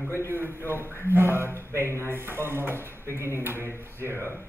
I'm going to talk about bainite almost beginning with zero.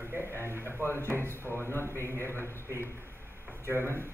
Okay, and apologies for not being able to speak German,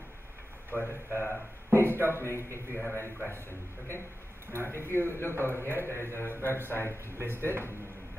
but uh, please stop me if you have any questions. Okay. Now, if you look over here, there is a website listed,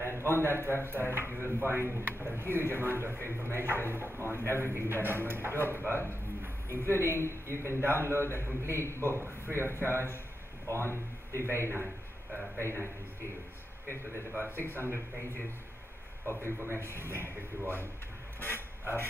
and on that website you will find a huge amount of information on everything that I'm going to talk about, including you can download a complete book free of charge on the bainite uh, bainite and steels. Okay, so there's about 600 pages of information there if you want. Uh,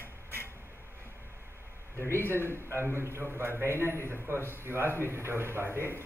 the reason I'm going to talk about bainite is, of course, you asked me to talk about it,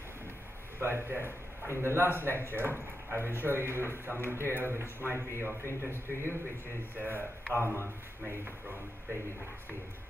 but uh, in the last lecture, I will show you some material which might be of interest to you, which is uh, armor made from bainitic steel.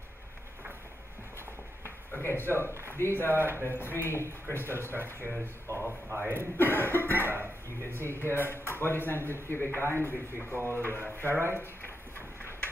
Okay, so these are the three crystal structures of iron. Uh, you can see here body-centered cubic iron, which we call uh, ferrite,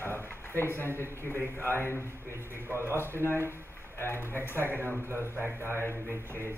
uh, face-centered cubic iron, which we call austenite, and hexagonal close-packed iron, which is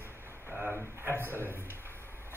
um, epsilon.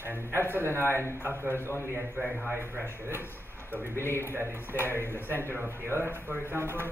And epsilon iron occurs only at very high pressures. So we believe that it's there in the center of the Earth, for example,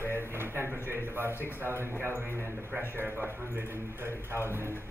where the temperature is about 6,000 Kelvin and the pressure about 130,000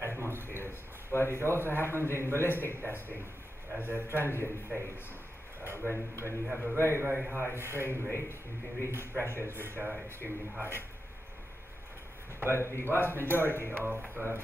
atmospheres. But it also happens in ballistic testing as a transient phase. Uh, when, when you have a very, very high strain rate, you can reach pressures which are extremely high. But the vast majority of uh,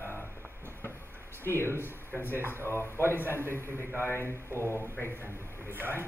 uh, steels consist of body-centered cubic iron or face-centered cubic iron,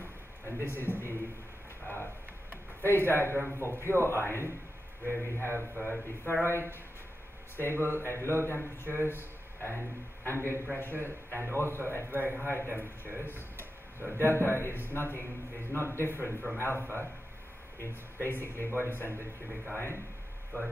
and this is the uh, phase diagram for pure iron, where we have uh, the ferrite stable at low temperatures and ambient pressure, and also at very high temperatures. So delta is nothing, is not different from alpha. It's basically body-centered cubic iron, but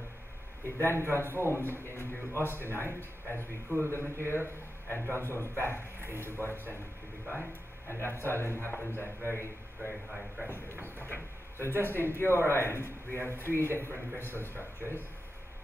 it then transforms into austenite as we cool the material and transforms back into body-centered cubic iron, and epsilon happens at very, very high pressures. So just in pure iron, we have three different crystal structures.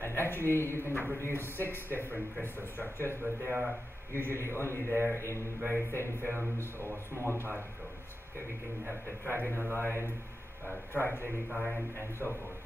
And actually, you can produce six different crystal structures, but they are usually only there in very thin films or small particles. Okay, we can have tetragonal iron, uh, triclinic iron, and so forth.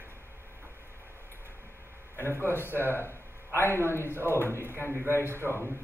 And of course, uh, iron on its own, it can be very strong,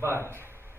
but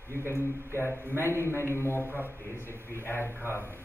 you can get many, many more properties if we add carbon.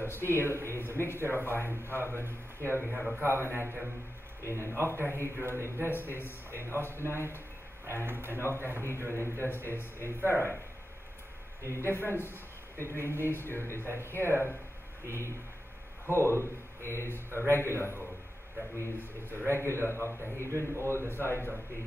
So steel is a mixture of iron and carbon. Here we have a carbon atom in an octahedral interstice in austenite and an octahedral interstice in ferrite. The difference between these two is that here the hole is a regular hole. That means it's a regular octahedron. All the sides of the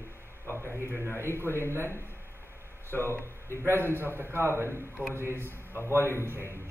octahedron are equal in length. So the presence of the carbon causes a volume change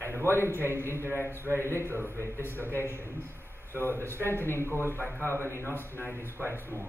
and the volume change interacts very little with dislocations, so the strengthening caused by carbon in austenite is quite small.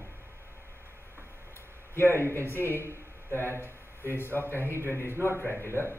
Here you can see that this octahedron is not regular.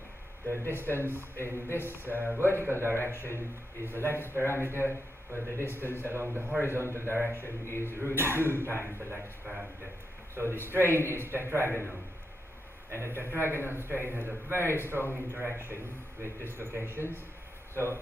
The distance in this uh, vertical direction is the lattice parameter, but the distance along the horizontal direction is root 2 times the lattice parameter. So the strain is tetragonal. And a tetragonal strain has a very strong interaction with dislocations. So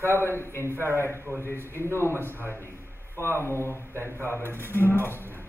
carbon in ferrite causes enormous hardening, far more than carbon in austenite.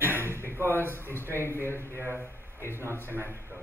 And it's because the strain field here is not symmetrical.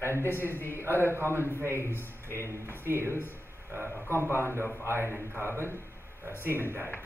And this is the other common phase in steels, uh, a compound of iron and carbon, uh, cementite.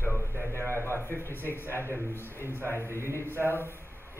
So there, there are about 56 atoms inside the unit cell,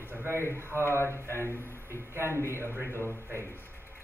it's a very hard and it can be a brittle phase.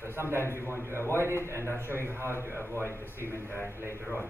So sometimes you want to avoid it and I'll show you how to avoid the cementite later on.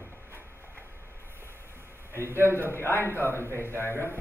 And in terms of the iron carbon phase diagram,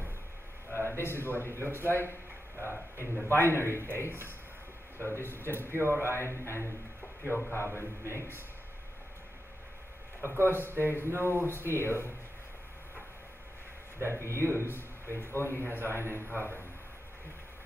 uh, this is what it looks like uh, in the binary case. So this is just pure iron and pure carbon mixed. Of course, there is no steel that we use which only has iron and carbon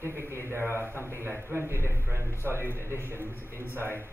typically there are something like 20 different solute additions inside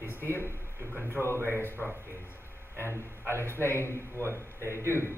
the steel to control various properties. And I'll explain what they do.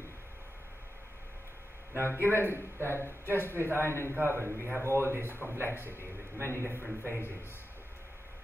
Now, given that just with iron and carbon we have all this complexity with many different phases,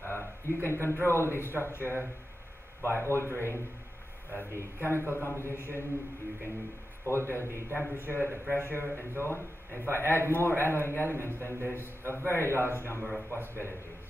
uh, you can control the structure by altering uh, the chemical composition, you can alter the temperature, the pressure, and so on. If I add more alloying elements, then there's a very large number of possibilities.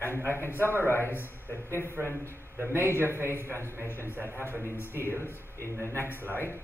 And I can summarize the different, the major phase transformations that happen in steels in the next slide.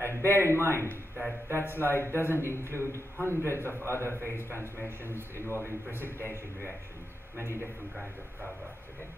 And bear in mind that that slide doesn't include hundreds of other phase transformations involving precipitation reactions, many different kinds of carbides. Okay?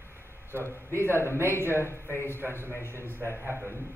So these are the major phase transformations that happen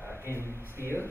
uh, in steels.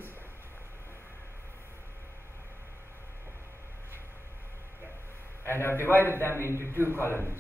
And I've divided them into two columns.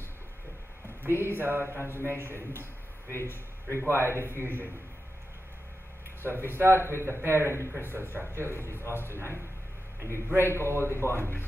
These are transformations which require diffusion. So if we start with the parent crystal structure, which is austenite, and we break all the bonds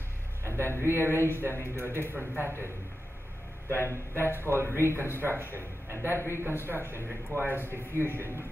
and then rearrange them into a different pattern, then that's called reconstruction. And that reconstruction requires diffusion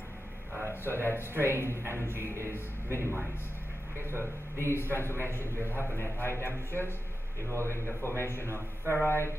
uh, so that strain energy is minimized. Okay, so these transformations will happen at high temperatures involving the formation of ferrite,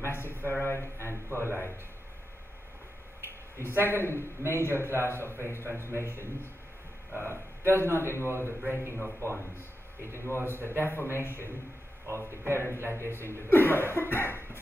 massive ferrite, and pearlite. The second major class of phase transformations uh, does not involve the breaking of bonds. It involves the deformation of the parent lattice into the product.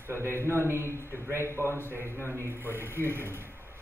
so there is no need to break bonds, there is no need for diffusion.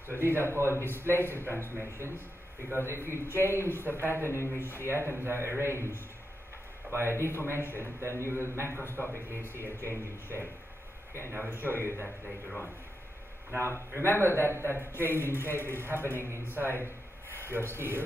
So these are called displacive transformations because if you change the pattern in which the atoms are arranged by a deformation, then you will macroscopically see a change in shape. Okay, and I will show you that later on. Now, remember that that change in shape is happening inside your steel,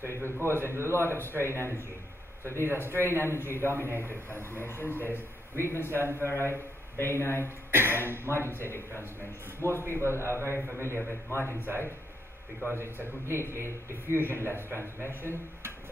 so it will cause a lot of strain energy. So these are strain energy dominated transformations. There's Widmanstätten ferrite, bainite, and martensitic transformations. Most people are very familiar with martensite because it's a completely diffusionless transformation.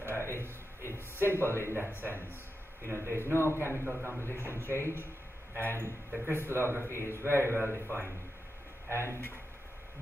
Uh, it's, it's simple in that sense. You know, there's no chemical composition change, and the crystallography is very well defined. And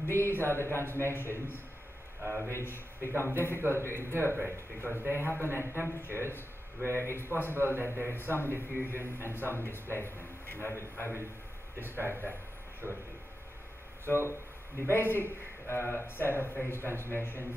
these are the transformations uh, which become difficult to interpret because they happen at temperatures where it's possible that there is some diffusion and some displacement. And I will, I will describe that shortly. So the basic uh, set of phase transformations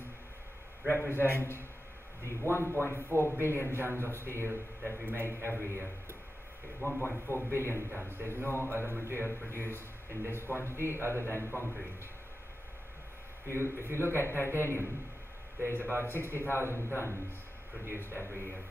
represent the 1.4 billion tons of steel that we make every year. Okay, 1.4 billion tons. There's no other material produced in this quantity other than concrete. If you, if you look at titanium, there's about 60,000 tons produced every year,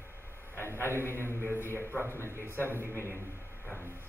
and aluminium will be approximately 70 million tons.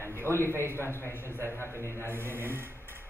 And the only phase transformations that happen in aluminium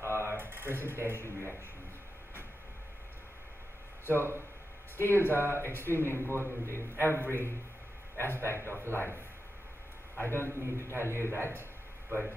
are precipitation reactions. So, steels are extremely important in every aspect of life. I don't need to tell you that, but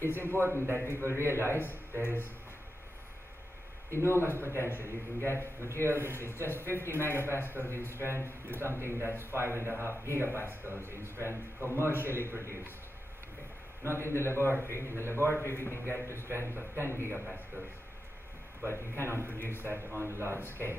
it's important that people realize there is enormous potential. You can get material which is just 50 megapascals in strength to something that's five and a half gigapascals in strength, commercially produced. Okay. Not in the laboratory. In the laboratory, we can get to strength of 10 gigapascals, but you cannot produce that on a large scale.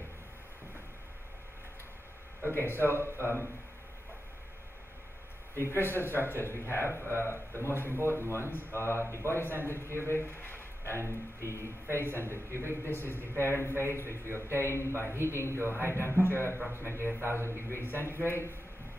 Okay, so um, the crystal structures we have, uh, the most important ones are the body-centered cubic and the face-centered cubic. This is the parent phase which we obtain by heating to a high temperature, approximately 1000 degrees centigrade.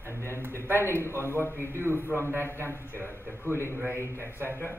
And then depending on what we do from that temperature, the cooling rate, etc.,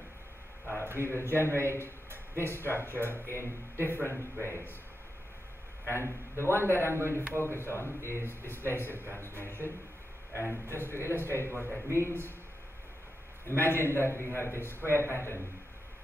uh, we will generate this structure in different ways. And the one that I'm going to focus on is displacive transformation. And just to illustrate what that means, imagine that we have this square pattern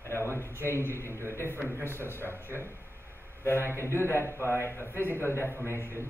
and I want to change it into a different crystal structure. Then I can do that by a physical deformation.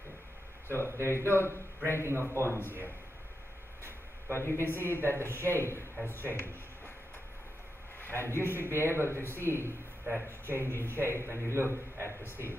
Okay. So there is no breaking of bonds here. But you can see that the shape has changed. And you should be able to see that change in shape when you look at the steel.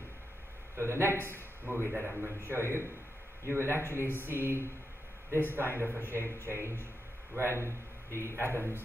So the next movie that I'm going to show you you will actually see this kind of a shape change when the atoms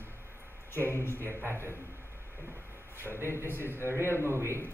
change their pattern. So this, this is a real movie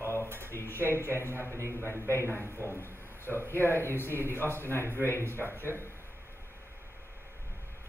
of the shape change happening when bainite forms. So here you see the austenite grain structure.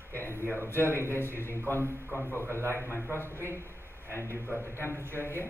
Okay, and we are observing this using con confocal light microscopy, and you've got the temperature here.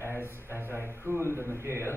As, as I cool the material,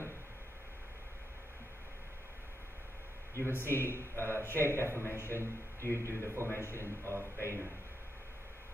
you will see uh, shape deformation due to the formation of bainite.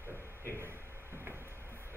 So, here.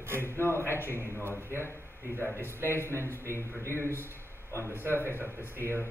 There is no etching involved here. These are displacements being produced on the surface of the steel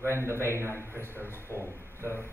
when the bainite crystals form. So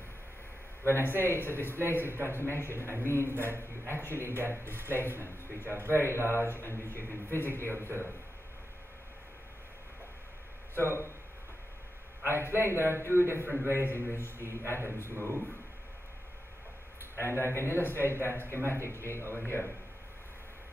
when I say it's a displacive transformation, I mean that you actually get displacements which are very large and which you can physically observe. So I explained there are two different ways in which the atoms move and I can illustrate that schematically over here.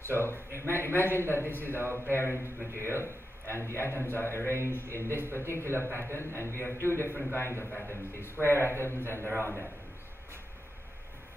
So ima imagine that this is our parent material and the atoms are arranged in this particular pattern and we have two different kinds of atoms, the square atoms and the round atoms.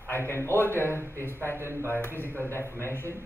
I can alter this pattern by physical deformation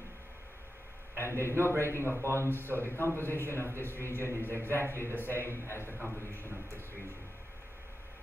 and there is no breaking of bonds so the composition of this region is exactly the same as the composition of this region.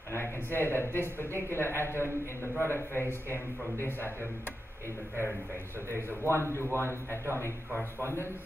And I can say that this particular atom in the product phase came from this atom in the parent phase. So there is a one-to-one -one atomic correspondence,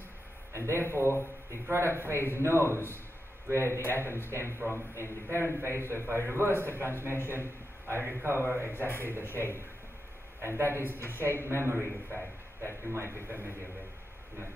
and therefore the product phase knows where the atoms came from in the parent phase. So if I reverse the transmission, I recover exactly the shape. And that is the shape memory effect that you might be familiar with. You, know,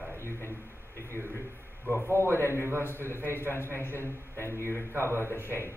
uh, you can, if you go forward and reverse through the phase transmission, then you recover the shape.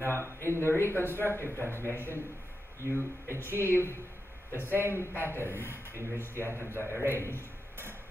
Now, in the reconstructive transformation, you achieve the same pattern in which the atoms are arranged,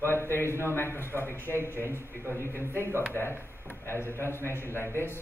but there is no macroscopic shape change because you can think of that as a transformation like this.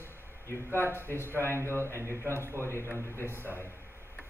You cut this triangle and you transport it onto this side.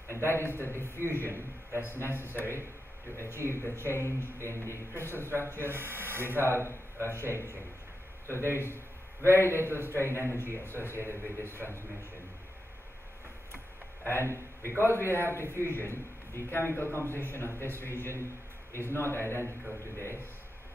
And that is the diffusion that's necessary to achieve the change in the crystal structure without a shape change. So there is very little strain energy associated with this transformation. And because we have diffusion, the chemical composition of this region is not identical to this,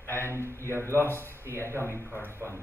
and you have lost the atomic correspondence.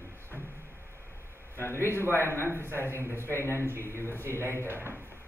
Now, the reason why I'm emphasizing the strain energy, you will see later,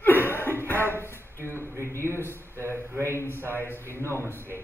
it helps to reduce the grain size enormously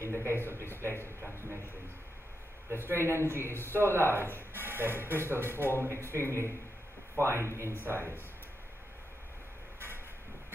in the case of displacive transformations. The strain energy is so large that the crystals form extremely fine in size.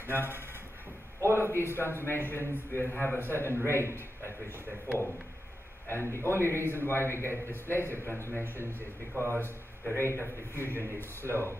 Now, all of these transformations will have a certain rate at which they form. And the only reason why we get displacive transformations is because the rate of diffusion is slow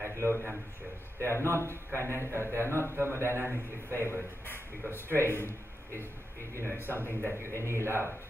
at low temperatures. They are not uh, they are not thermodynamically favored because strain is you know something that you anneal out.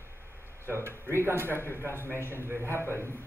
So reconstructive transformations will happen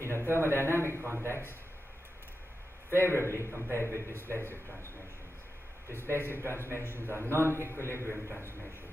in a thermodynamic context favorably compared with displacive transformations. Displacive transformations are non-equilibrium transformations.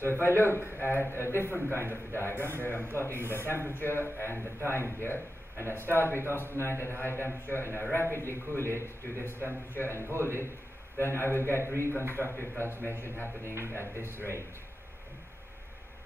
So if I look at a different kind of a diagram where I'm plotting the temperature and the time here, and I start with austenite at a high temperature and I rapidly cool it to this temperature and hold it, then I will get reconstructive transformation happening at this rate.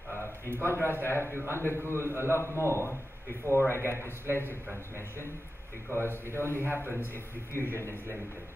Uh, in contrast, I have to undercool a lot more before I get displacive transmission because it only happens if diffusion is limited.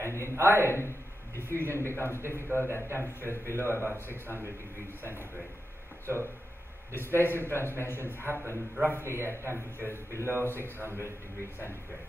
And in iron, diffusion becomes difficult at temperatures below about 600 degrees centigrade. So displacive transmissions happen roughly at temperatures below 600 degrees centigrade.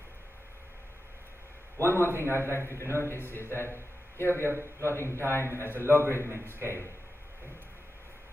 One more thing I'd like you to notice is that here we are plotting time as a logarithmic scale. Okay?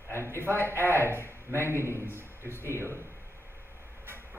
And if I add manganese to steel,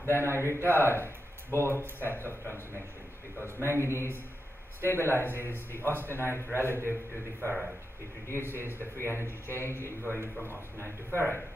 then I retard both sets of transformations because manganese stabilizes the austenite relative to the ferrite. It reduces the free energy change in going from austenite to ferrite.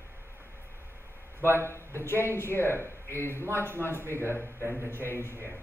But the change here is much, much bigger than the change here.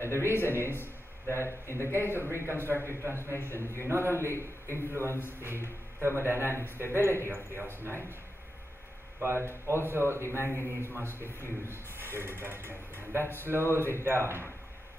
And the reason is that in the case of reconstructive transformations, you not only influence the thermodynamic stability of the austenite, but also the manganese must diffuse during transformation, and that slows it down.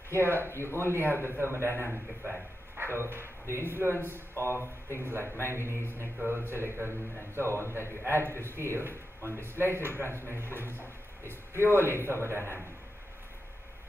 Here, you only have the thermodynamic effect. So the influence of things like manganese, nickel, silicon, and so on that you add to steel on displacive transmissions is purely thermodynamic.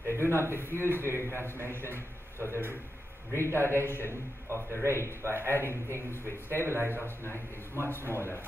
They do not diffuse during transmission, so the retardation of the rate by adding things which stabilize austenite is much smaller.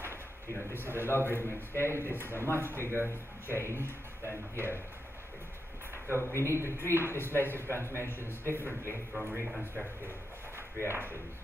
You know, this is a logarithmic scale, this is a much bigger change than here. So we need to treat displacive transmissions differently from reconstructive reactions.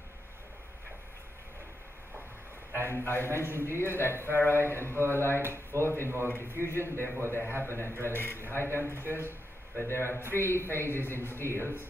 And I mentioned to you that ferrite and pearlite both involve diffusion, therefore they happen at relatively high temperatures. But there are three phases in steels,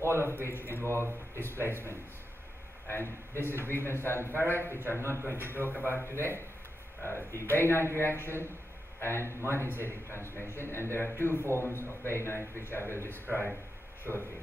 all of which involve displacements. And this is Widmanstätten ferrite, which I'm not going to talk about today, the bainite reaction and martensitic transmission. And there are two forms of bainite which I will describe shortly.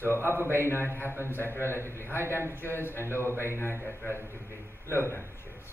So upper bainite happens at relatively high temperatures and lower bainite at relatively low temperatures.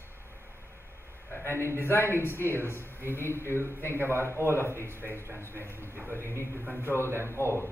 Uh, and in designing steels, we need to think about all of these phase transmissions because you need to control them all.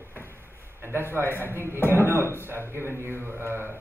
And that's why I think in your notes I've given you a,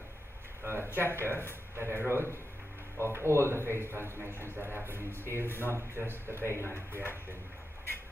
a chapter that I wrote of all the phase transformations that happen in steels, not just the bainite reaction.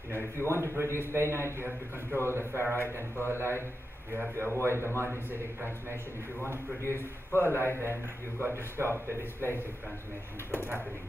You know, if you want to produce bainite, you have to control the ferrite and pearlite you have to avoid the martensitic transformation. If you want to produce pearlite, then you've got to stop the displacive transformation from happening.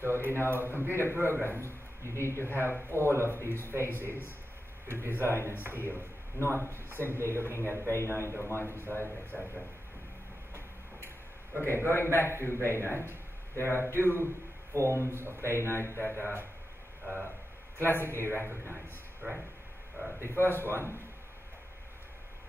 So in our computer programs, you need to have all of these phases to design a steel, not simply looking at bainite or martensite, etc. Okay, going back to bainite, there are two forms of bainite that are uh, classically recognized, right? Uh, the first one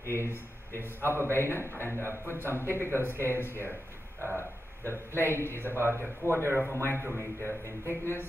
is this upper bainite, and uh, put some typical scales here. Uh, the plate is about a quarter of a micrometer in thickness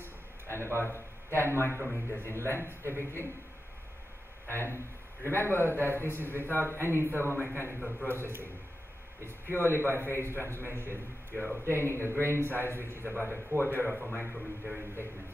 and about 10 micrometers in length typically. And remember that this is without any thermomechanical processing. It's purely by phase transmission. You're obtaining a grain size which is about a quarter of a micrometer in thickness.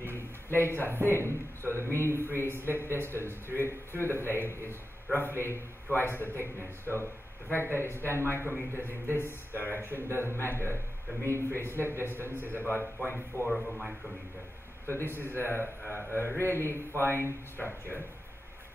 the plates are thin, so the mean free slip distance through, through the plate is roughly twice the thickness. So the fact that it's 10 micrometers in this direction doesn't matter. The mean free slip distance is about 0.4 of a micrometer. So this is a, a, a really fine structure.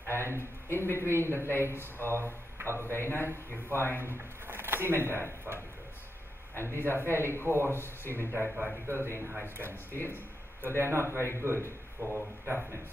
And in between the plates of bainite, you find cementite particles. And these are fairly coarse cementite particles in high strength steels. So they are not very good for toughness.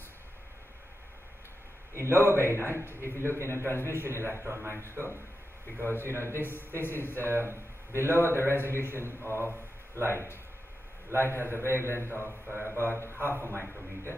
In lower bainite, if you look in a transmission electron microscope, because you know this this is uh, below the resolution of light. Light has a wavelength of uh, about half a micrometer.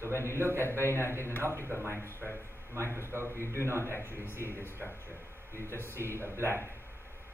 So when you look at bainite in an optical microscope, microscope, you do not actually see this structure. You just see a black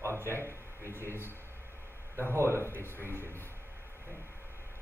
object, which is the whole of this region.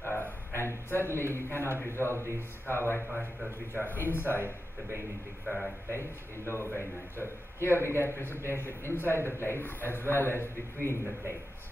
Uh, and certainly you cannot resolve these carbide particles which are inside the bainitic ferrite plates in lower bainite. So here we get precipitation inside the plates as well as between the plates.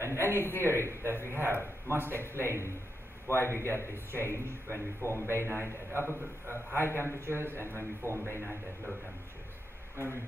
And any theory that we have must explain why we get this change when we form bainite at upper, uh, high temperatures and when we form bainite at low temperatures. Um,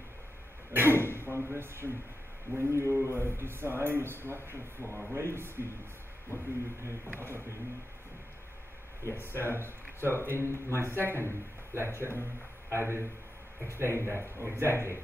uh, one question. When you uh, design a structure for rail steels, what do you take other bainite? Yes. Uh, so in my second lecture, I will explain that okay. exactly.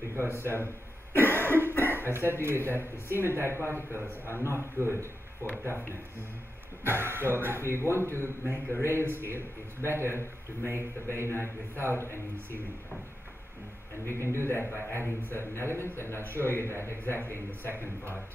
Because um, I said to you that the cementite particles are not good for toughness. Mm-hmm. So if we want to make a rail steel, it's better to make the bainite without any cementite. Mm-hmm. And we can do that by adding certain elements, and I'll show you that exactly in the second part.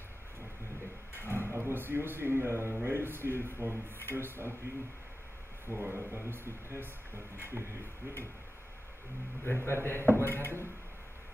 Okay. I was using a rail steel from Voestalpine for a ballistic test, but it behaved brittle. But, but uh, what happened?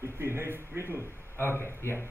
It behaved brittle. Okay, yeah.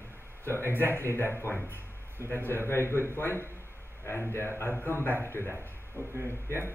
So exactly that point. That's a very good point, and uh, I'll come back to that. Okay. Yeah.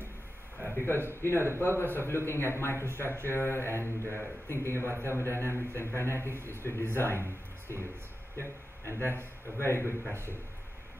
Uh, because you know the purpose of looking at microstructure and uh, thinking about thermodynamics and kinetics is to design steels. Yeah. And that's a very good question.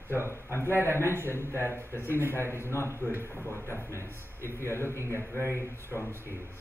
So I'm glad I mentioned that the cementite is not good for toughness if you are looking at very strong steels.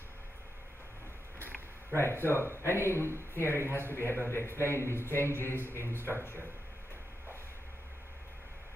Right, so any theory has to be able to explain these changes in structure.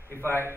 If I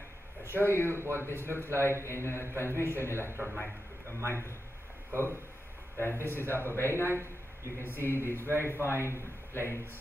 show you what this looks like in a transmission electron uh, microscope, then this is upper bainite. You can see these very fine plates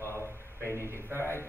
of bainitic ferrite.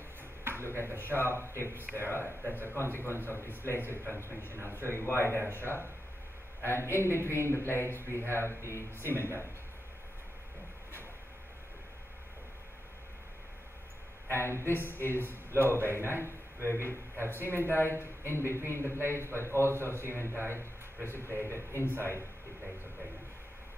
Look at the sharp tips there. That's a consequence of displacive transmission. I'll show you why they are sharp. And in between the plates we have the cementite. and this is lower bainite where we have cementite in between the plates but also cementite precipitated inside the plates of bainite.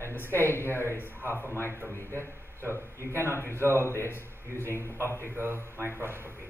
And the scale here is half a micrometer so you cannot resolve this using optical microscopy.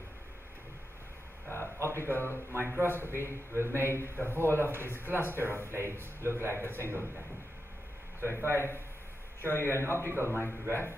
Uh, optical microscopy will make the whole of this cluster of plates look like a single plane. So if I show you an optical micrograph,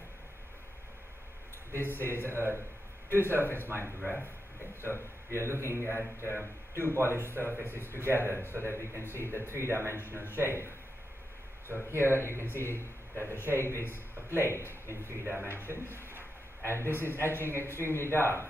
this is a two surface micrograph. Okay? So we are looking at uh, two polished surfaces together so that we can see the three-dimensional shape. So here you can see that the shape is a plate in three dimensions and this is etching extremely dark.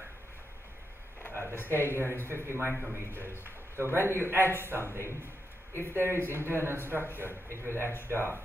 Uh, the scale here is 50 micrometers. So when you etch something, if there is internal structure, it will etch dark.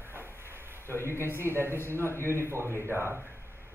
So you can see that this is not uniformly dark.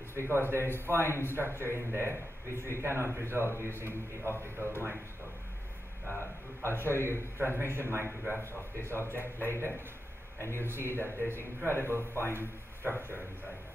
It's because there is fine structure in there which we cannot resolve using the optical microscope. Uh, I'll show you transmission micrographs of this object later, and you'll see that there's incredible fine structure inside that.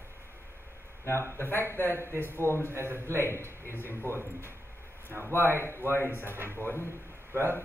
Now, the fact that this forms as a plate is important. Now, why, why is that important? Well,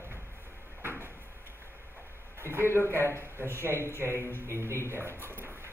if you look at the shape change in detail,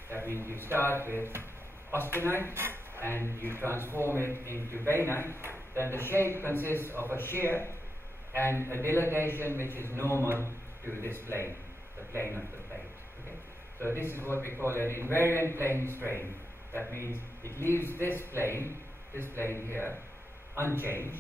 that means you start with austenite, and you transform it into bainite, then the shape consists of a shear and a dilatation which is normal to this plane, the plane of the plate. Okay? So this is what we call an invariant plane strain. That means it leaves this plane, this plane here, unchanged.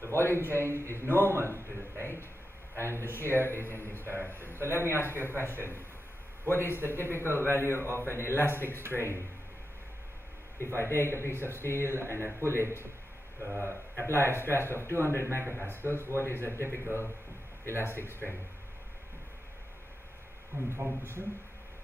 The volume change is normal to the plate and the shear is in this direction. So let me ask you a question. What is the typical value of an elastic strain? If I take a piece of steel and I pull it, uh, apply a stress of 200 megapascals, what is a typical elastic strain? 1%?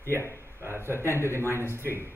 Yeah, uh, so 10 to the minus 3.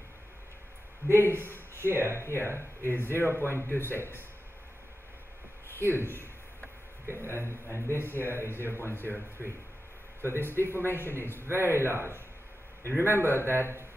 This shear here is 0.26. Huge. Okay, and, and this here is 0.03. So this deformation is very large. And remember that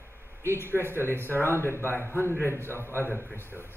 each crystal is surrounded by hundreds of other crystals.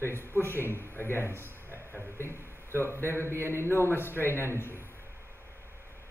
So it's pushing against everything. So there will be an enormous strain energy.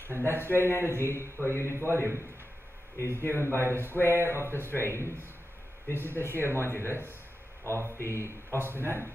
And that strain energy per unit volume is given by the square of the strains. This is the shear modulus of the austenite,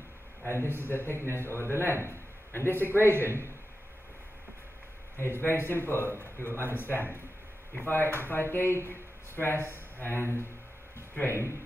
and this is the thickness over the length. And this equation is very simple to understand. If I, if I take stress and strain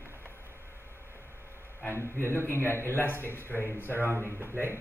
and we are looking at elastic strain surrounding the plate.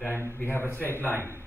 Then we have a straight line.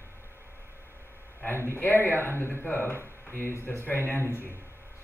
And the area under the curve is the strain energy.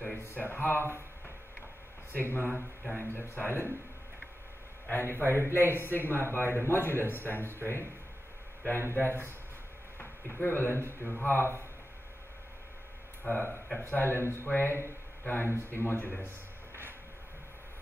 So it's uh, half sigma times epsilon. And if I replace sigma by the modulus times strain then that's equivalent to half uh, epsilon squared times the modulus.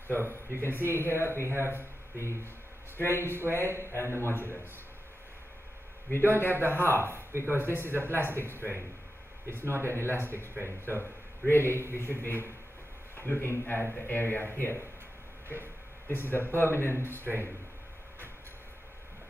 So you can see here we have the strain squared and the modulus. We don't have the half because this is a plastic strain. It's not an elastic strain. So really we should be looking at the area here. This is a permanent strain.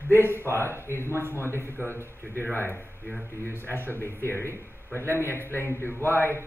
This part is much more difficult to derive. You have to use Eshelby theory. But let me explain to you why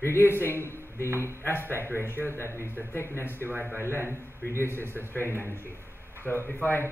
Reducing the aspect ratio, that means the thickness divided by length, reduces the strain energy. So if I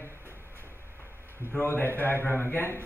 draw that diagram again,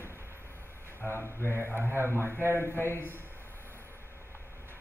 uh, where I have my parent phase,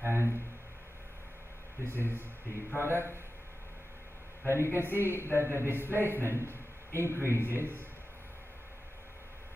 and this is the product, then you can see that the displacement increases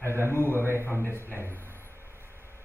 as I move away from this plane.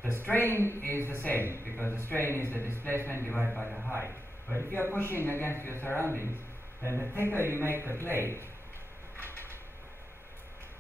The strain is the same because the strain is the displacement divided by the height. But if you're pushing against your surroundings, then the thicker you make the plate,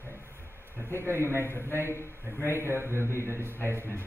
okay, the thicker you make the plate, the greater will be the displacement,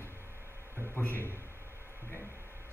the pushing. Okay?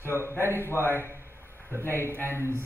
So that is why the plate ends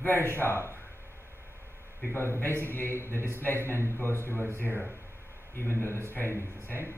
very sharp because basically the displacement goes towards zero even though the strain is the same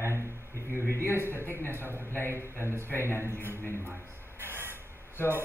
and if you reduce the thickness of the plate then the strain energy is minimized. So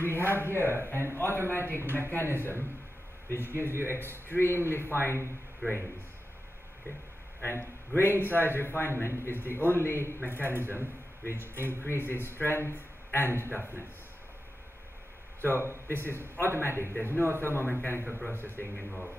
we have here an automatic mechanism which gives you extremely fine grains. Okay? And grain size refinement is the only mechanism which increases strength and toughness. So this is automatic, there's no thermomechanical processing involved.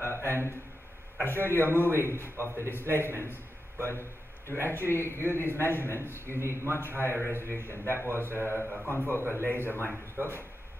Uh, and I showed you a movie of the displacements, but to actually do these measurements, you need much higher resolution. That was a, a confocal laser microscope,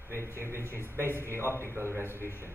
which, which is basically optical resolution.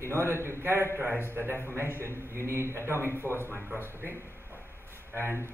In order to characterize the deformation, you need atomic force microscopy. And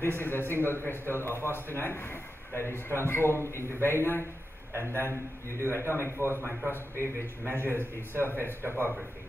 this is a single crystal of austenite that is transformed into bainite, and then you do atomic force microscopy, which measures the surface topography.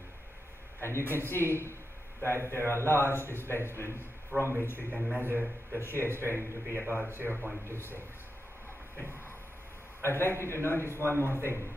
And you can see that there are large displacements from which we can measure the shear strain to be about 0.26. Okay. I'd like you to notice one more thing.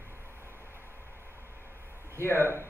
Here,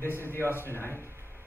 this is the austenite,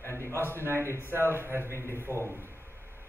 and the austenite itself has been deformed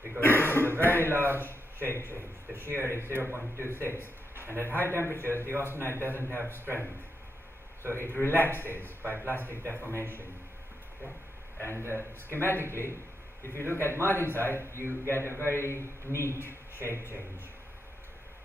because this is a very large shape change. The shear is 0.26, and at high temperatures, the austenite doesn't have strength, so it relaxes by plastic deformation. And uh, schematically, if you look at martensite, you get a very neat shape change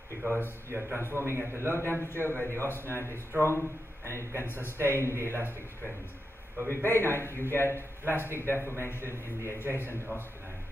because you're transforming at a low temperature where the austenite is strong and it can sustain the elastic strains. But with bainite, you get plastic deformation in the adjacent austenite.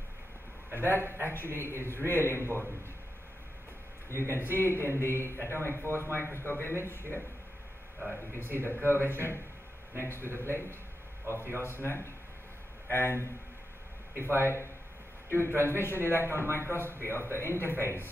And that actually is really important. You can see it in the atomic force microscope image here. Uh, you can see the curvature next to the plate of the austenite. And if I do transmission electron microscopy of the interface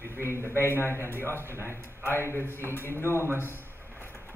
between the bainite and the austenite, I will see enormous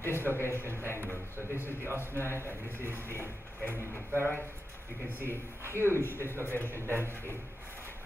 dislocation tangles. So this is the austenite and this is the bainitic ferrite. You can see huge dislocation density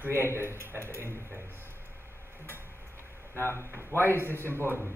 created at the interface. Now, why is this important?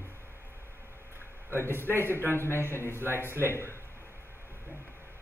A displacive transformation is like slip.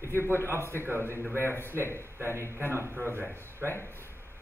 If you put obstacles in the way of slip, then it cannot progress, right?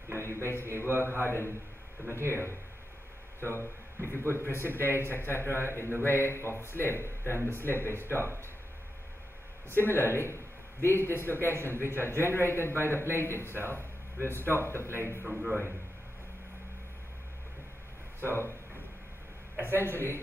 You know, you basically work harden the material. So if you put precipitates, etc., in the way of slip, then the slip is stopped. Similarly, these dislocations which are generated by the plate itself will stop the plate from growing. So, essentially,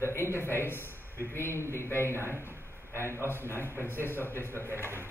the interface between the bainite and austenite consists of dislocations.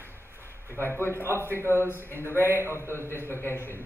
If I put obstacles in the way of those dislocations,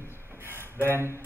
then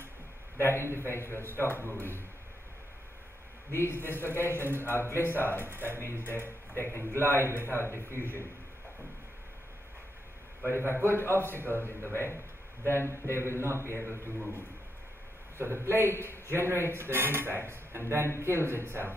that interface will stop moving. These dislocations are glissile, that means that they can glide without diffusion. But if I put obstacles in the way, then they will not be able to move. So the plate generates the defects and then kills itself.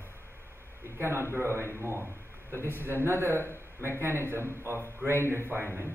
It cannot grow anymore. So this is another mechanism of grain refinement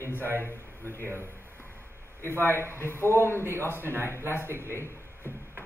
inside material. If I deform the austenite plastically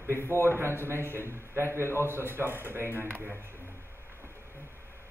before transformation, that will also stop the bainite reaction.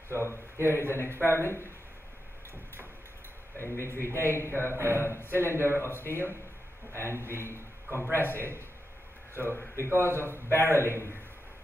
So here is an experiment in which we take a, a cylinder of steel and we compress it. So because of barreling,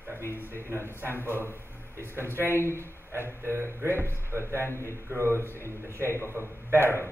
that means you know the sample is constrained at the grips, but then it grows in the shape of a barrel.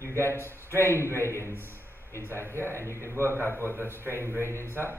You get strain gradients inside here, and you can work out what the strain gradients are.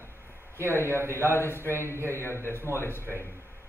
Here you have the largest strain, here you have the smallest strain.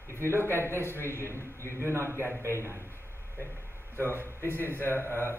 If you look at this region, you do not get bainite. Okay? So this is a,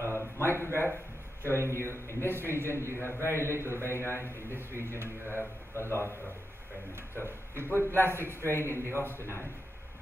a, a micrograph showing you in this region you have very little bainite, in this region you have a lot of bainite. So you put plastic strain in the austenite,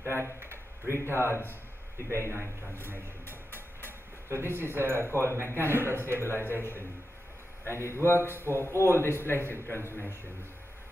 that retards the bainite transformation. So this is uh, called mechanical stabilization. and it works for all displacive transformations.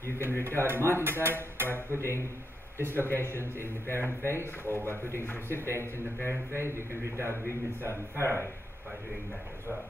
You can retard martensite by putting dislocations in the parent phase or by putting precipitates in the parent phase. You can retard Widmanstätten ferrite by doing that as well.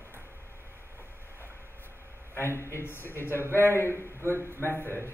And it's, it's a very good method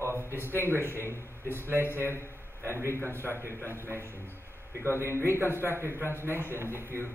of distinguishing displacive and reconstructive transformations. Because in reconstructive transformations, if you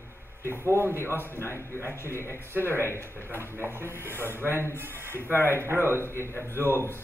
deform the austenite, you actually accelerate the transformation because when the ferrite grows, it absorbs,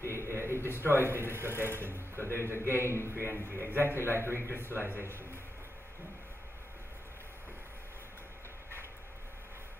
the, uh, it destroys the dislocation. So there is a gain in free energy, exactly like recrystallization.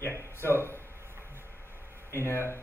Yeah, so in a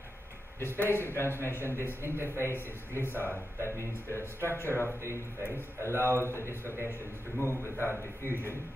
displacive transformation, this interface is glissile. That means the structure of the interface allows the dislocations to move without diffusion.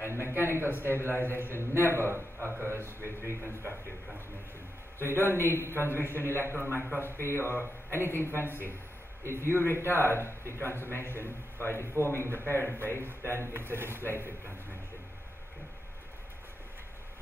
And mechanical stabilization never occurs with reconstructive transformation. So you don't need transmission electron microscopy or anything fancy. If you retard the transformation by deforming the parent phase, then it's a displacive transformation. Okay?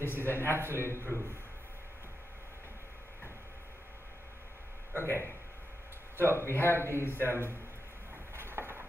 This is an absolute proof. Okay, so we have these um,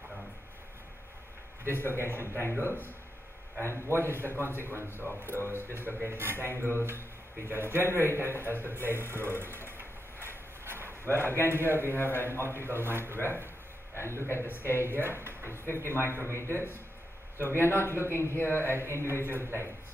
um, dislocation tangles, and what is the consequence of those dislocation tangles which are generated as the plate grows? Well, again here we have an optical micrograph, and look at the scale here, it's 50 micrometers. So we are not looking here at individual plates.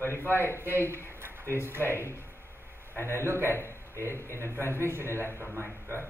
But if I take this plate and I look at in a transmission electron micrograph,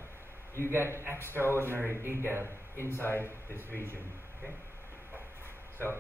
you get extraordinary detail inside this region. Okay? So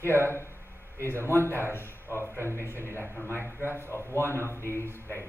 here is a montage of transmission electron micrographs of one of these plates.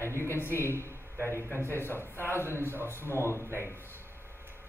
And you can see that it consists of thousands of small plates.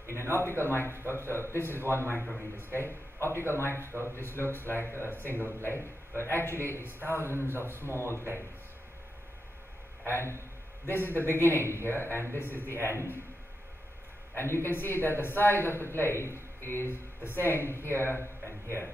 In an optical microscope, so this is one micrometer scale, optical microscope, this looks like a single plate, but actually it's thousands of small plates. And this is the beginning here, and this is the end. And you can see that the size of the plate is the same here and here.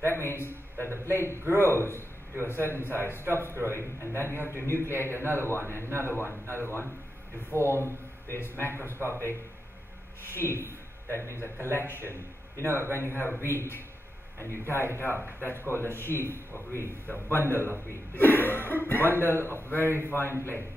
That means that the plate grows to a certain size, stops growing, and then you have to nucleate another one, and another one, another one, to form this macroscopic sheaf. That means a collection. You know, when you have wheat, and you tie it up. That's called a sheaf of wheat, a bundle of wheat. This is a bundle of very fine plates.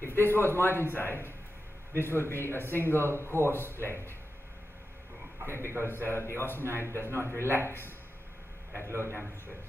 If this was martensite, this would be a single coarse plate. Okay, because uh, the austenite does not relax at low temperatures.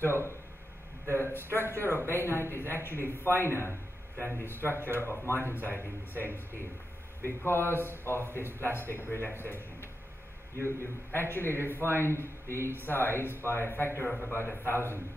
So the structure of bainite is actually finer than the structure of martensite in the same steel because of this plastic relaxation you, you actually refined the size by a factor of about a thousand.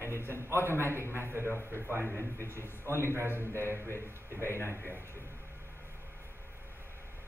And it's an automatic method of refinement which is only present there with the bainite reaction.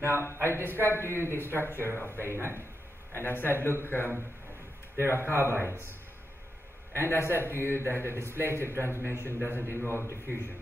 Now, I described to you the structure of bainite, and I said, look, um, there are carbides. And I said to you that the displacive transformation doesn't involve diffusion.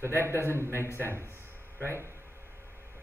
So that doesn't make sense, right?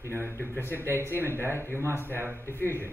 You know, to precipitate cementite, you must have diffusion.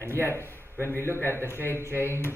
And yet, when we look at the shape change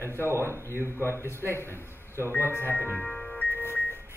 and so on, you've got displacements. So what's happening?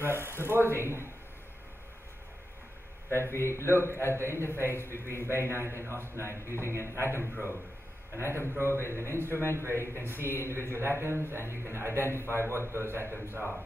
Well, supposing that we look at the interface between bainite and austenite using an atom probe. An atom probe is an instrument where you can see individual atoms and you can identify what those atoms are.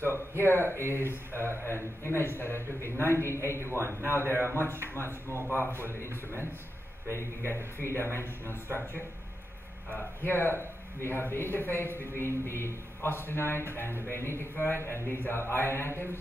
So here is uh, an image that I took in 1981. Now there are much, much more powerful instruments where you can get a three-dimensional structure. Uh, here we have the interface between the austenite and the bainitic ferrite, and these are iron atoms.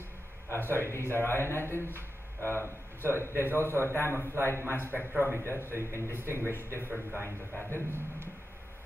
Uh, sorry, these are iron atoms. Uh, so there's also a time of flight mass spectrometer, so you can distinguish different kinds of atoms.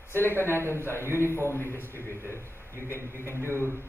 Silicon atoms are uniformly distributed. You can you can do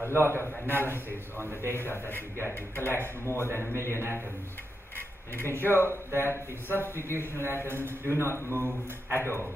a lot of analysis on the data that you get. You collect more than a million atoms. And you can show that the substitutional atoms do not move at all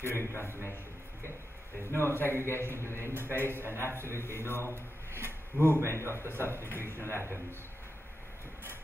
during transformation. Okay? There's no segregation to the interface and absolutely no movement of the substitutional atoms.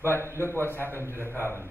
But look what's happened to the carbon.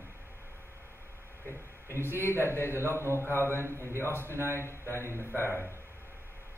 Okay? And you see that there's a lot more carbon in the austenite than in the ferrite.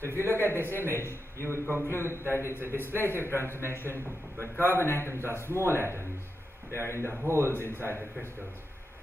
So if you look at this image, you would conclude that it's a displacive transformation, but carbon atoms are small atoms. They are in the holes inside the crystals,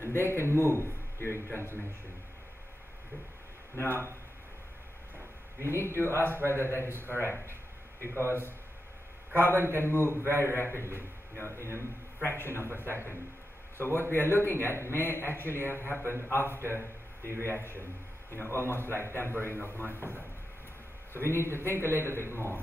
and they can move during transformation. Okay? Now, we need to ask whether that is correct, because carbon can move very rapidly, you know, in a fraction of a second. So what we are looking at may actually have happened after the reaction, you know, almost like tempering of martensite. So we need to think a little bit more.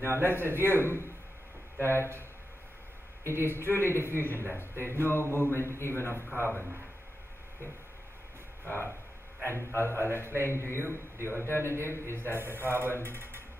Now let's assume that it is truly diffusionless. There is no movement even of carbon. Okay? Uh, and I'll, I'll, explain to you the alternative is that the carbon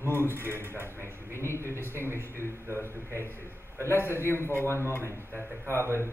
moves during transformation. We need to distinguish two, those two cases. But let's assume for one moment that the carbon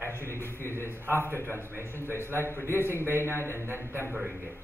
actually diffuses after transformation. So it's like producing bainite and then tempering it,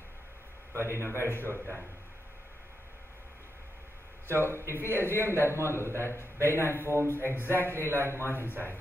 but in a very short time. So if we assume that model, that bainite forms exactly like martensite,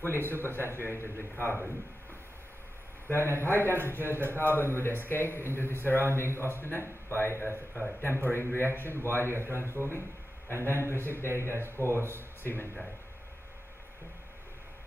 fully supersaturated with carbon, then at high temperatures the carbon would escape into the surrounding austenite by a, a tempering reaction while you are transforming and then precipitate as coarse cementite.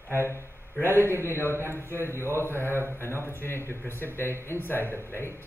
At relatively low temperatures, you also have an opportunity to precipitate inside the plate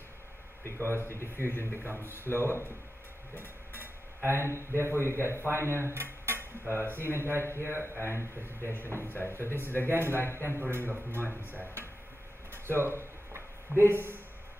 because the diffusion becomes slower. And therefore, you get finer uh, cementite here and precipitation inside. So, this is again like tempering of martensite. So, this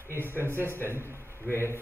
is consistent with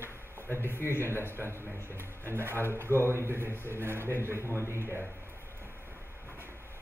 a diffusionless transformation, and I'll go into this in a little bit more detail.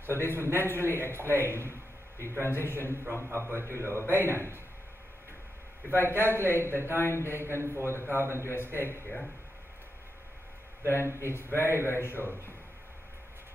So this will naturally explain the transition from upper to lower bainite. If I calculate the time taken for the carbon to escape here, then it's very, very short.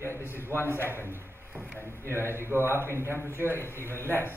Yeah, this is one second. And you know, as you go up in temperature, it's even less.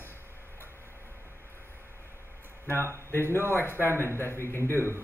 Now, there's no experiment that we can do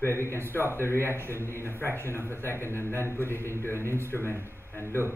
where we can stop the reaction in a fraction of a second and then put it into an instrument and look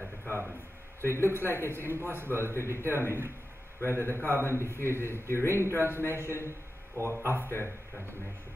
at the carbon. So it looks like it's impossible to determine whether the carbon diffuses during transformation or after transformation.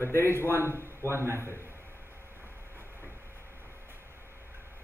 But there is one, one method.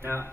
Now,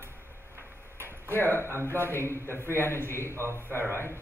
here I'm plotting the free energy of ferrite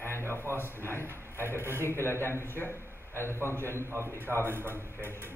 and of austenite at a particular temperature as a function of the carbon concentration.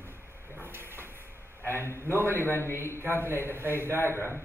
And normally when we calculate a phase diagram,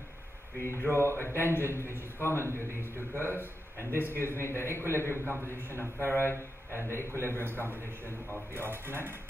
we draw a tangent which is common to these two curves, and this gives me the equilibrium composition of ferrite and the equilibrium composition of the austenite.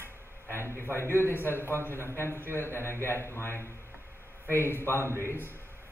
And if I do this as a function of temperature, then I get my phase boundaries,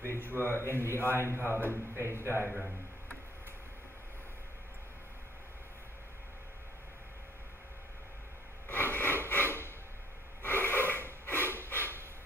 which were in the iron carbon phase diagram.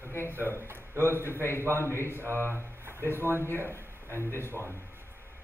Okay, so those two phase boundaries are this one here and this one,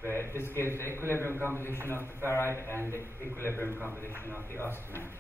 where this gives the equilibrium composition of the ferrite and the equilibrium composition of the austenite.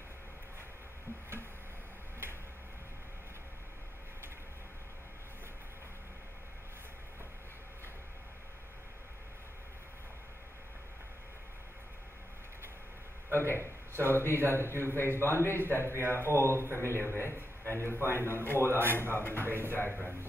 Okay, so these are the two phase boundaries that we are all familiar with and you'll find on all iron carbon phase diagrams.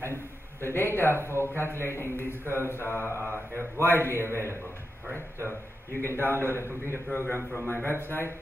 And the data for calculating these curves are, are widely available. Right? So you can download a computer program from my website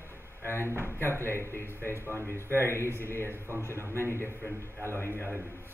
and calculate these phase boundaries very easily as a function of many different alloying elements.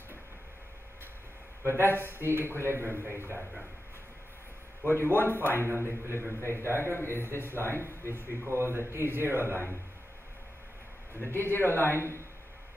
But that's the equilibrium phase diagram. What you won't find on the equilibrium phase diagram is this line, which we call the T0 line. And the T0 line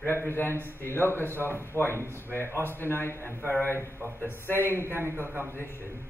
represents the locus of points where austenite and ferrite of the same chemical composition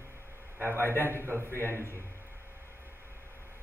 have identical free energy.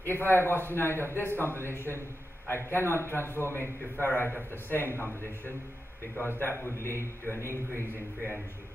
If I have austenite of this composition, I cannot transform it to ferrite of the same composition because that would lead to an increase in free energy.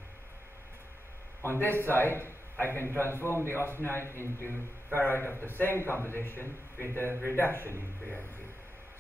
On this side, I can transform the austenite into ferrite of the same composition with a reduction in free.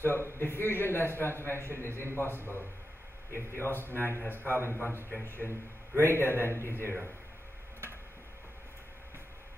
So diffusionless transformation is impossible if the austenite has carbon concentration greater than T0.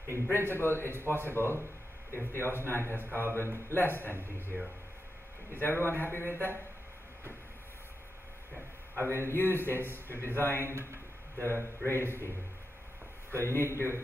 In principle, it's possible if the austenite has carbon less than T0. Is everyone happy with that? Okay. I will use this to design the rail scale. So you need to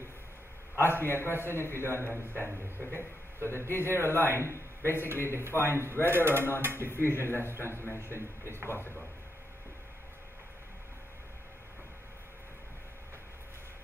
ask me a question if you don't understand this, okay? So the T0 line basically defines whether or not diffusionless transformation is possible.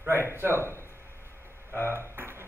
Right, so uh,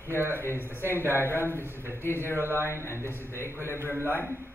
here is the same diagram. This is the T0 line and this is the equilibrium line.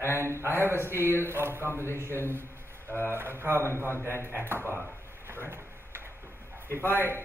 And I have a scale of composition, uh, a carbon content X bar. Right? If I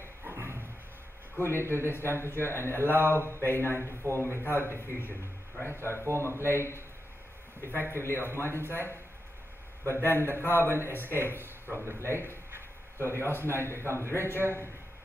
cool it to this temperature and allow bainite to form without diffusion, right? So I form a plate effectively of martensite, but then the carbon escapes from the plate. So the austenite becomes richer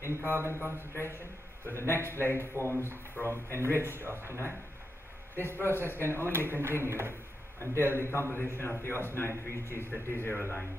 in carbon concentration. So the next plate forms from enriched austenite. This process can only continue until the composition of the austenite reaches the T0 line.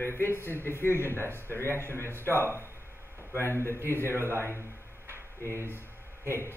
So if it's diffusionless, the reaction will stop when the T0 line is hit.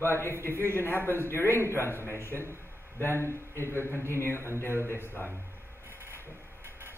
But if diffusion happens during transformation, then it will continue until this line.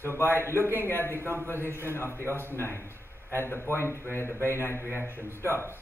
So by looking at the composition of the austenite at the point where the bainite reaction stops,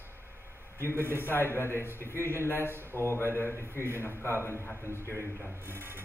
you could decide whether it's diffusionless or whether diffusion of carbon happens during transformation.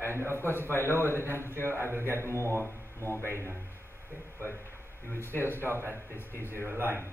And of course, if I lower the temperature, I will get more more bainite. Okay? But you would still stop at this T0 line.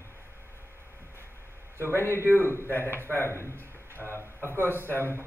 So when you do that experiment, uh, of course, um,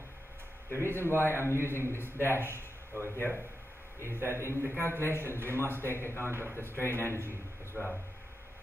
the reason why I'm using this dash over here is that in the calculations we must take account of the strain energy as well.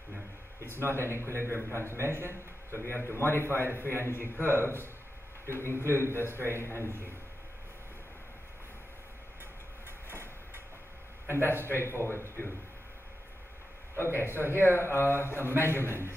You know, it's not an equilibrium transformation, so we have to modify the free energy curves to include the strain energy. And that's straightforward to do. Okay, so here are some measurements.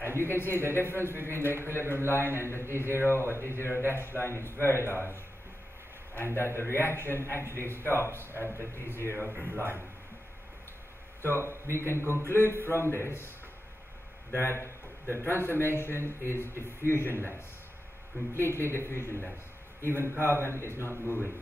And you can see the difference between the equilibrium line and the T0 or T0 dash line is very large. And that the reaction actually stops at the T0 line. So we can conclude from this that the transformation is diffusionless, completely diffusionless. Even carbon is not moving.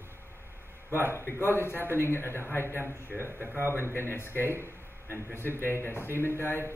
But because it's happening at a high temperature, the carbon can escape and precipitate as cementite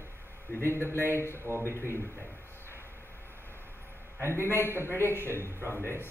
within the plates or between the plates. And we make the prediction from this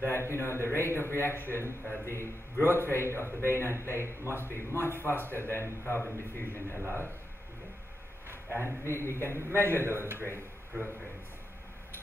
that you know the rate of reaction, uh, the growth rate of the bainite plate must be much faster than carbon diffusion allows. Okay? And we, we can measure those rate, growth rates.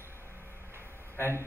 And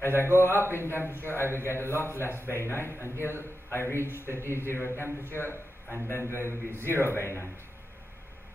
as I go up in temperature, I will get a lot less bainite until I reach the T0 temperature and then there will be zero bainite.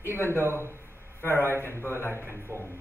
Even though ferrite and pearlite can form,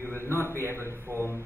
you will not be able to form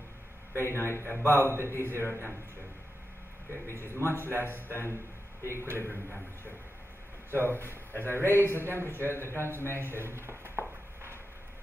bainite above the T0 temperature, okay, which is much less than the equilibrium temperature. So, as I raise the temperature, the transformation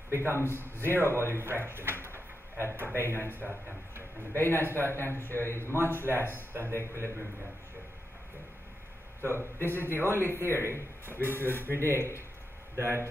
becomes zero volume fraction at the bainite start temperature. And the bainite start temperature is much less than the equilibrium temperature. So this is the only theory which will predict that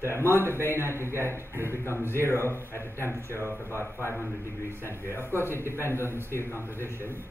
the amount of bainite you get will become zero at a temperature of about 500 degrees centigrade. Of course, it depends on the steel composition,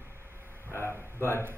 uh, but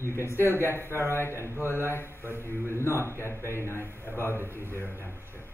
you can still get ferrite and pearlite, but you will not get bainite above the T0 temperature.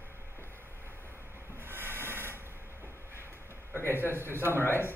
Okay, so to summarize,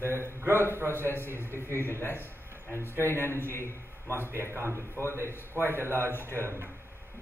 the growth process is diffusionless and strain energy must be accounted for. It's quite a large term.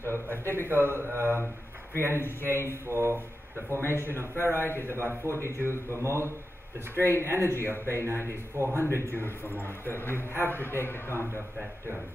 So a typical um, free energy change for the formation of ferrite is about 40 joules per mole. The strain energy of bainite is 400 joules per mole. So you have to take account of that term.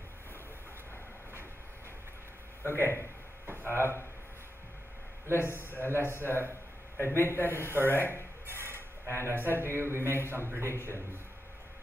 Okay. Uh, let's uh, let's uh, admit that is correct. And I said to you, we make some predictions.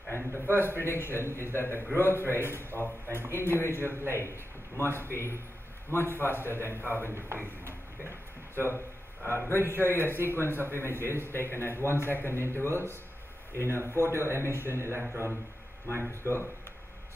And the first prediction is that the growth rate of an individual plate must be much faster than carbon diffusion. Okay? So I'm going to show you a sequence of images taken at one second intervals in a photo emission electron microscope.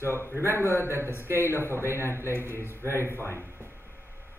So remember that the scale of a bainite plate is very fine,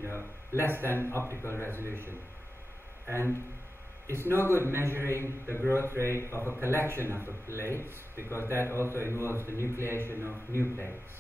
you know, less than optical resolution. and it's no good measuring the growth rate of a collection of plates because that also involves the nucleation of new plates.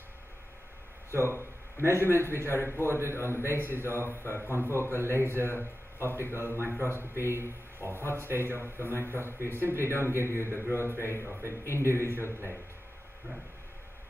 So measurements which are reported on the basis of uh, confocal laser optical microscopy or hot stage optical microscopy simply don't give you the growth rate of an individual plate. Right?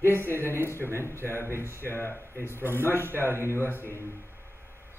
This is an instrument uh, which uh, is from Neustadt University in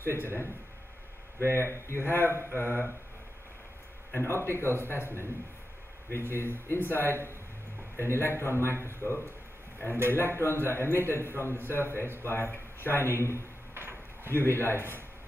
Switzerland, where you have uh, an optical specimen which is inside an electron microscope and the electrons are emitted from the surface by shining UV light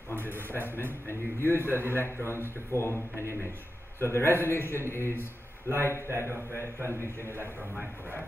onto the specimen and you use those electrons to form an image. So the resolution is like that of a transmission electron micrograph.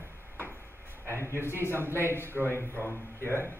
And you see some plates growing from here.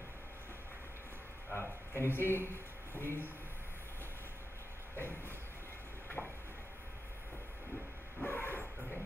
Uh, can you see these plates? Okay.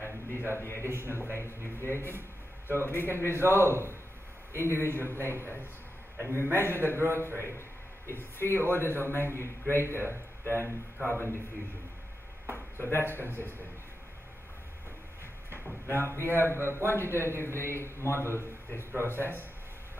And these are the additional plates nucleating. So we can resolve individual platelets and we measure the growth rate. It's three orders of magnitude greater than carbon diffusion. So that's consistent. Now we have uh, quantitatively modeled this process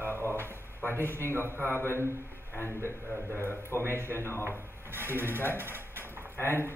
uh, of partitioning of carbon and uh, the formation of hematite and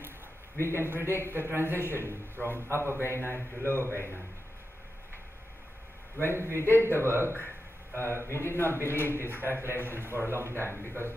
we can predict the transition from upper bainite to lower bainite. When we did the work, uh, we did not believe these calculations for a long time because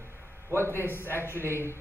what this actually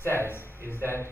says is that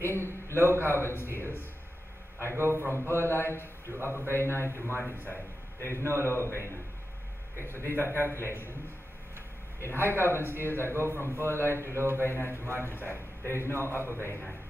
in low carbon steels, I go from pearlite to upper bainite to martensite. There is no lower bainite. Okay, so these are calculations. In high carbon steels, I go from pearlite to lower bainite to martensite. There is no upper bainite.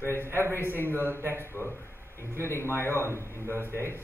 Whereas every single textbook, including my own in those days,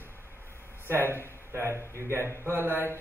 said that you get pearlite,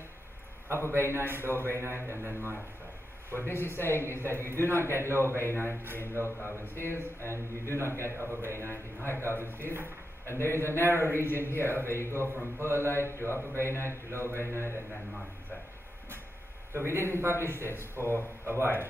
upper bainite, lower bainite, and then martensite. What this is saying is that you do not get lower bainite in low carbon steels, and you do not get upper bainite in high carbon steels. And there is a narrow region here where you go from pearlite to upper bainite to lower bainite and then martensite. So we didn't publish this for a while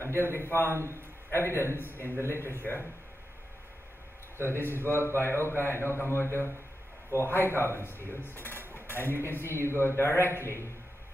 until we found evidence in the literature. So this is work by Oka and Okamoto for high carbon steels. And you can see you go directly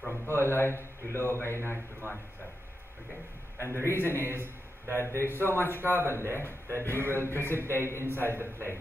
from pearlite to lower bainite to martensite. Okay? And the reason is that there is so much carbon there that you will precipitate inside the plate.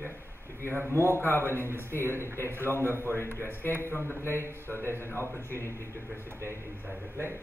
Yeah? If you have more carbon in the steel, it takes longer for it to escape from the plate, so there's an opportunity to precipitate inside the plate.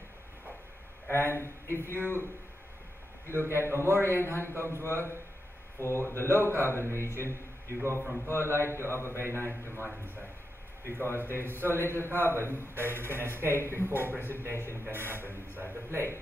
And if you look at Ohmori and Honeycombe's work, for the low carbon region, you go from pearlite to upper bainite to martensite because there is so little carbon that you can escape before precipitation can happen inside the plate.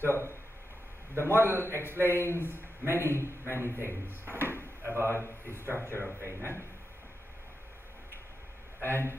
So the model explains many, many things about the structure of bainite. And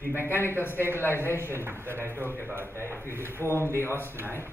the mechanical stabilization that I talked about, that if you deform the austenite,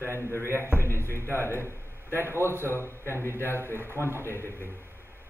then the reaction is retarded, that also can be dealt with quantitatively.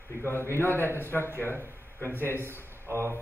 Because we know that the structure consists of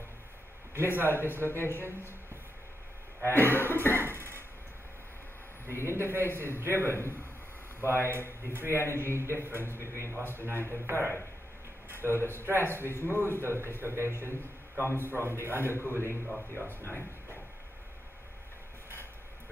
glissile dislocations and the interface is driven by the free energy difference between austenite and ferrite. So the stress which moves those dislocations comes from the undercooling of the austenite.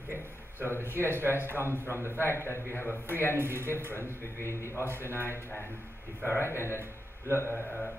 Okay, so the shear stress comes from the fact that we have a free energy difference between the austenite and the ferrite, and that, uh, uh,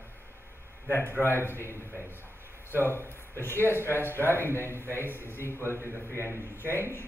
that drives the interface. So the shear stress driving the interface is equal to the free energy change,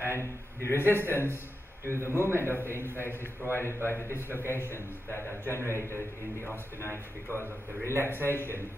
and the resistance to the movement of the interface is provided by the dislocations that are generated in the austenite because of the relaxation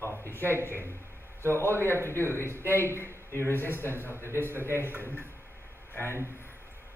of the shape chain. So all we have to do is take the resistance of the dislocation and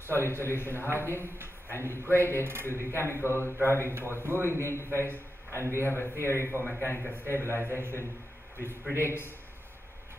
solid solution hardening and equate it to the chemical driving force moving the interface and we have a theory for mechanical stabilization which predicts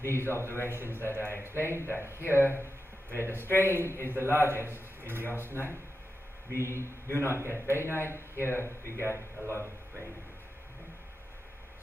these observations that I explained that here where the strain is the largest in the austenite, we do not get bainite, here we get a lot of bainite. Okay?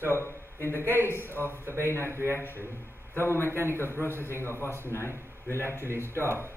So in the case of the bainite reaction, thermomechanical processing of austenite will actually stop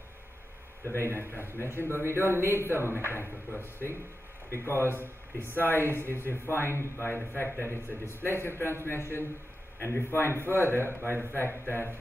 the bainite transformation, but we don't need thermomechanical processing because the size is refined by the fact that it's a displacive transformation and refined further by the fact that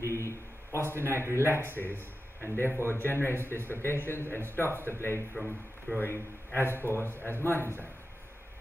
the austenite relaxes and therefore generates dislocations and stops the blade from growing as coarse as martensite.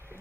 Okay.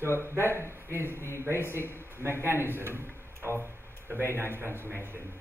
So that is the basic mechanism of the bainite transformation.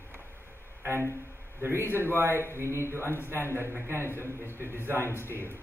And the reason why we need to understand that mechanism is to design steels.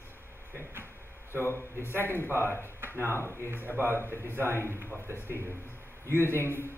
Okay? So the second part now is about the design of the steels using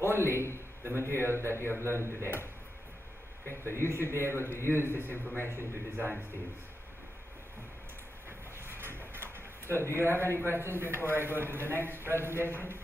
only the material that you have learned today. Okay? So you should be able to use this information to design steels. So do you have any questions before I go to the next presentation?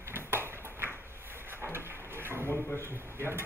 One question. Yeah.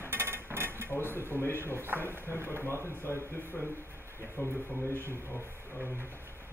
How is the formation of self-tempered martensite different Yeah. from the formation of um,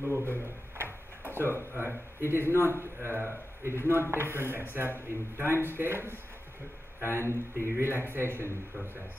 lower bainite? So uh, it is not uh, it is not different except in time scales Okay. and the relaxation process.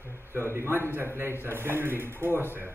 Okay. So the martensite plates are generally coarser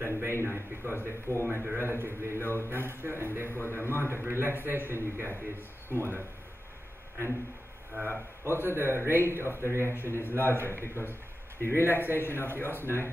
than bainite because they form at a relatively low temperature and therefore the amount of relaxation you get is smaller. And uh, also the rate of the reaction is larger because the relaxation of the austenite,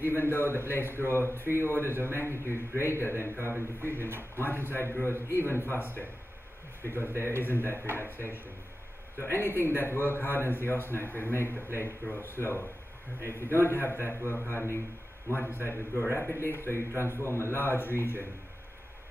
even though the plates grow three orders of magnitude greater than carbon diffusion, martensite grows even faster because there isn't that relaxation. So anything that work hardens the austenite will make the plate grow slower. And if you don't have that work hardening, martensite will grow rapidly, so you transform a large region.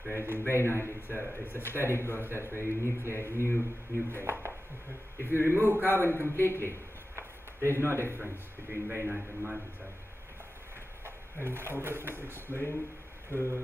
Whereas in bainite, it's a, it's a steady process where you nucleate new, plate. Okay. If you remove carbon completely, there is no difference between bainite and martensite. And how does this explain the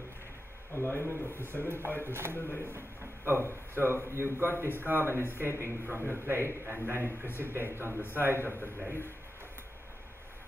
alignment of the cementite within the layer? Oh, so you've got this carbon escaping from the plate and then it precipitates on the sides of the plate.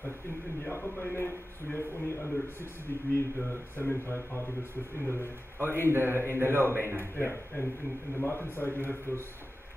But in, in the upper bainite, so you have only under 60 degree the cementite particles within the layer. Or in the in the low bainite. And in, in the side, you have those.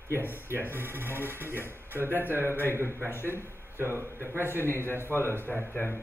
Yes, yes. And, and how is this? Yeah. So that's a very good question. So the question is as follows: that um,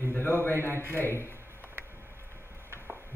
in the low bainite plate,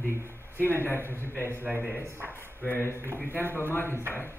the cementite precipitates like this, whereas if you temper martensite,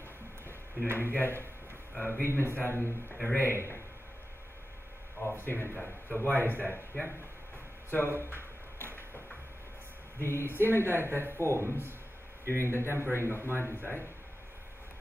you know you get a Widmanstätten array of cementite. So why is that? Yeah. So the cementite that forms during the tempering of martensite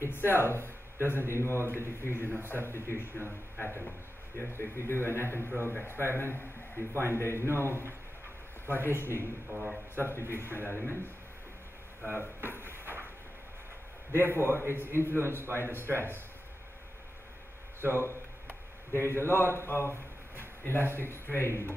itself doesn't involve the diffusion of substitutional atoms. Yeah? So if you do an atom probe experiment, you find there is no partitioning or substitutional elements. Uh, therefore, it's influenced by the stress. So there is a lot of elastic strain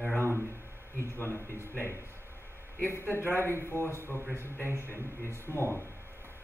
around each one of these plates. If the driving force for precipitation is small,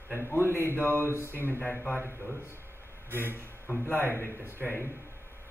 then only those cementite particles which comply with the strain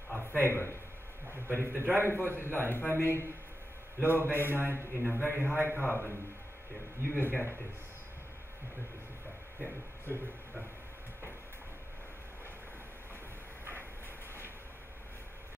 are favored. But if the driving force is large, if I make lower bainite in a very high carbon, you will get this, this effect. Yeah. You.